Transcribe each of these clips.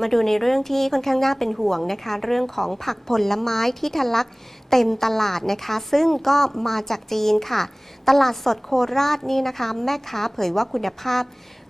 มาดูในเรื่องที่ค่อนข้างน่าเป็นห่วงนะคะ เรื่องของผักผลไม้ที่ทะลักเต็มตลาดนะคะ ซึ่งก็มาจากจีนค่ะ ตลาดสดโคราชนี่นะคะ แม่ค้าเผยว่าคุณภาพ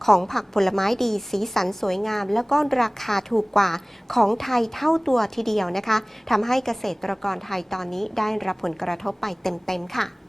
ของผักผลไม้ดีสีสันสวยงาม แล้วก็ราคาถูกกว่าของไทยเท่าตัวทีเดียวนะคะทำให้เกษตรกรไทยตอนนี้ได้รับผลกระทบไปเต็มๆค่ะ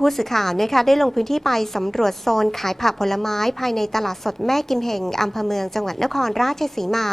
ผู้สื่อข่าวนะคะได้ลงพื้นที่ไปสำรวจโซนขายผักผลไม้ภายในตลาดสดแม่กิมเฮงอำเภอเมืองจังหวัดนครราชสีมา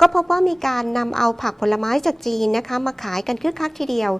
ก็พบว่ามีการนำเอาผักผลไม้จากจีนนะคะมาขายกันคึกคักทีเดียว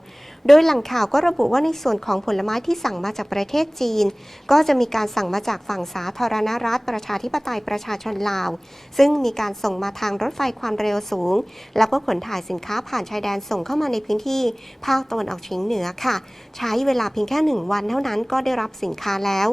โดยหล่งข่าวก็ระบุว่าในส่วนของผลไม้ที่สั่งมาจากประเทศจีน ก็จะมีการสั่งมาจากฝั่งสาธารณรัฐ ประชาธิปไตยประชาชนลาว ซึ่งมีการส่งมาทางรถไฟความเร็วสูง แล้วก็ขนถ่ายสินค้าผ่านชายแดนส่งเข้ามาในพื้นที่ภาคตะวันออกเฉียงเหนือค่ะ ใช้เวลาเพียงแค่หนึ่งวันเท่านั้นก็ได้รับสินค้าแล้ว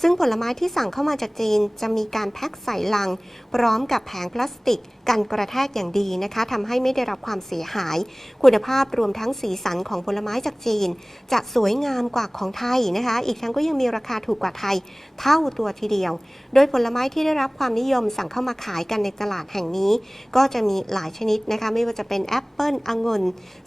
ซึ่งผลไม้ที่สั่งเข้ามาจากจีน จะมีการแพ็คใส่ลัง พร้อมกับแผงพลาสติกกันกระแทกอย่างดีนะคะทำให้ไม่ได้รับความเสียหาย คุณภาพรวมทั้งสีสันของผลไม้จากจีน จะสวยงามกว่าของไทยนะคะ อีกทั้งก็ยังมีราคาถูกกว่าไทย เท่าตัวทีเดียว โดยผลไม้ที่ได้รับความนิยมสั่งเข้ามาขายกันในตลาดแห่งนี้ ก็จะมีหลายชนิดนะคะไม่ว่าจะเป็นแอปเปิลองุ่น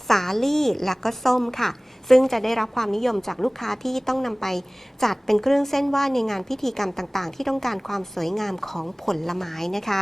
สาลี่และก็ส้มค่ะ ซึ่งจะได้รับความนิยมจากลูกค้าที่ต้องนำไปจัดเป็นเครื่องเส้นไหว้ในงานพิธีกรรมต่างๆ ที่ต้องการความสวยงามของผลไม้นะคะ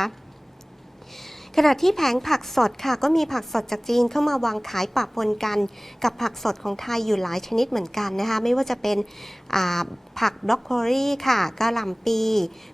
ขณะที่แผงผักสดค่ะ ก็มีผักสดจากจีนเข้ามาวางขายปะปนกัน กับผักสดของไทยอยู่หลายชนิดเหมือนกันนะคะ ไม่ว่าจะเป็นผักบรอกโคลีค่ะกะหล่ำปี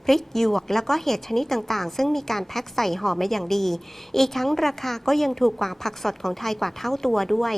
พริกหยวก แล้วก็เห็ดชนิดต่างๆ ซึ่งมีการแพ็คใส่ห่อมาอย่างดี อีกทั้งราคาก็ยังถูกกว่าผักสดของไทยกว่าเท่าตัวด้วย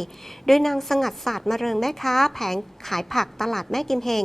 โดยนางสงัดศาสตร์มาเริงแม่ค้า แผงขายผักตลาดแม่กิมเฮง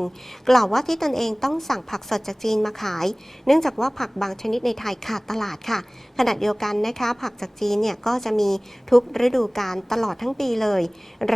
กล่าวว่าที่ตนเองต้องสั่งผักสดจากจีนมาขาย เนื่องจากว่าผักบางชนิดในไทยขาดตลาดค่ะขณะเดียวกันนะคะ ผักจากจีนเนี่ยก็จะมีทุกฤดูกาลตลอดทั้งปีเลย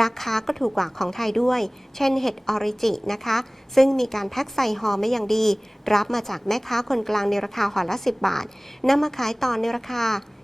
ราคาก็ถูกกว่าของไทยด้วย เช่นเห็ดออริจินะคะ ซึ่งมีการแพ็คใส่ห่อมาอย่างดี รับมาจากแม่ค้าคนกลางในราคาห่อละ 10 บาทนำมาขายต่อในราคา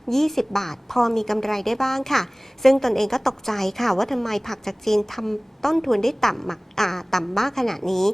20 บาท พอมีกำไรได้บ้างค่ะ ซึ่งตนเองก็ตกใจค่ะ ว่าทำไมผักจากจีนทำต้นทุนได้ต่ำมากต่ำมากขนาดนี้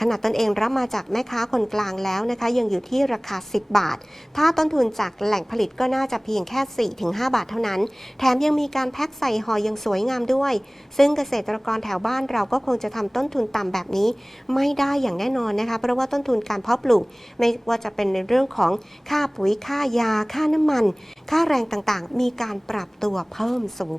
ขนาดตนเองรับมาจากแม่ค้าคนกลางแล้วนะคะ ยังอยู่ที่ราคา 10 บาท ถ้าต้นทุนจากแหล่งผลิตก็น่าจะเพียงแค่ 4-5 บาทเท่านั้น แถมยังมีการแพ็คใส่ห่อยังสวยงามด้วย ซึ่งเกษตรกรแถวบ้านเราก็คงจะทำต้นทุนต่ำแบบนี้ ไม่ได้อย่างแน่นอนนะคะ เพราะว่าต้นทุนการเพาะปลูก ไม่ว่าจะเป็นในเรื่องของค่าปุ๋ยค่ายา ค่าน้ำมัน ค่าแรงต่างๆ มีการปรับตัวเพิ่มสูง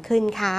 ขึ้นค่ะ